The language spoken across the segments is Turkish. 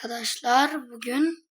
arkadaşlar. Bugün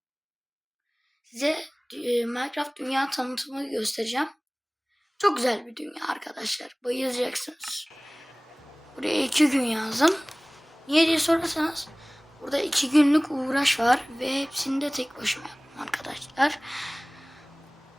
size e, Minecraft dünya tanıtımı göstereceğim. Çok güzel bir dünya arkadaşlar. Bayılacaksınız. Buraya iki gün yazdım. Niye diye sorarsanız burada iki günlük uğraş var ve hepsini de tek başıma yaptım arkadaşlar.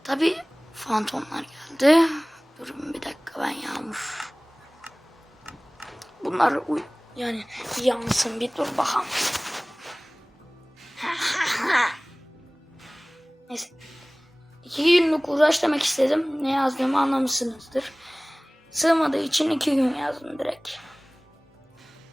Tabi fantomlar geldi. Durun bir dakika ben yağmur. Bunlar yani yansın bir dur bakalım. İki günlük uğraş demek istedim. Ne yazdığımı anlamışsınızdır. Sığmadığı için iki gün yazdım direkt.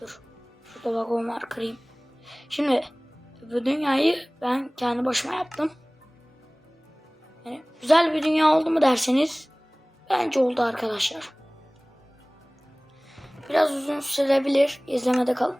Dur. Şurada vagon var kırayım. Şimdi bu dünyayı ben kendi başıma yaptım. Yani güzel bir dünya oldu mu derseniz bence oldu arkadaşlar. Biraz uzun sürebilir. İzlemede kalın.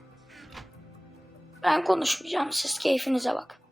Ben konuşmayacağım. Siz keyfinize bakın.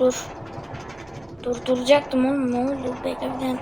Dur. Dur duracaktım oğlum ne oldu? Bekle bir.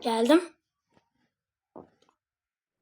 Geldim.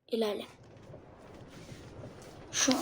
İlerle. Şu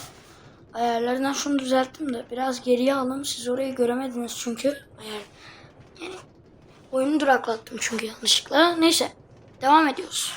ayarlarından şunu düzelttim de biraz geriye alın. Siz orayı göremediniz çünkü. Ayar. Yani oyunu duraklattım çünkü yanlışlıkla. Neyse. Devam ediyoruz.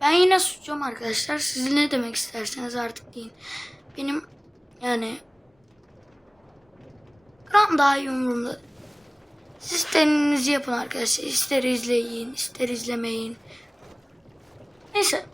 Ben yine susacağım arkadaşlar. Siz ne demek isterseniz artık deyin. Benim yani gram daha iyi umurumda. Siz deninizi yapın arkadaşlar. İster izleyin, ister izlemeyin. Neyse.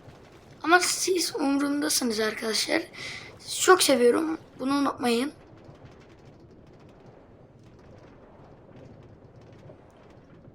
Ama siz umurumdasınız arkadaşlar. Sizi çok seviyorum. Bunu unutmayın.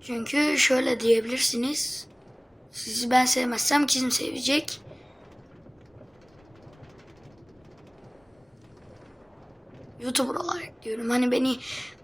Çünkü şöyle diyebilirsiniz. Sizi ben sevmezsem kim sevecek? YouTuber olarak diyorum. Hani beni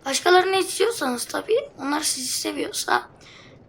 başkalarını istiyorsanız tabii onlar sizi seviyorsa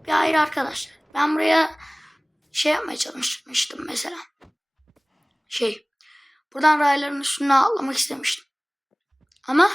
bir ayrı arkadaşlar. Ben buraya şey yapmaya çalışmıştım mesela. Şey buradan rayların üstüne atlamak istemiştim. Ama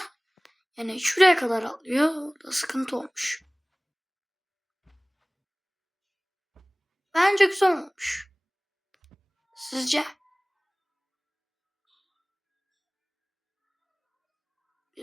yani şuraya kadar atlıyor. Da sıkıntı olmuş. Bence güzel olmuş. Sizce?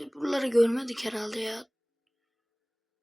Biz buraları görmedik herhalde ya.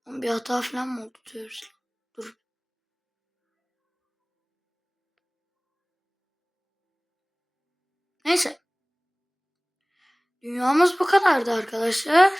Bir hata falan mı oldu diyoruz? Dur. Neyse. Dünyamız bu kadardı arkadaşlar.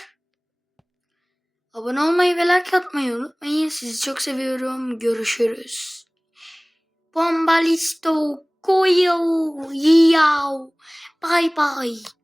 Abone olmayı ve like atmayı unutmayın. Sizi çok seviyorum. Görüşürüz. Bombalisto, koyo, yao. Bye bye.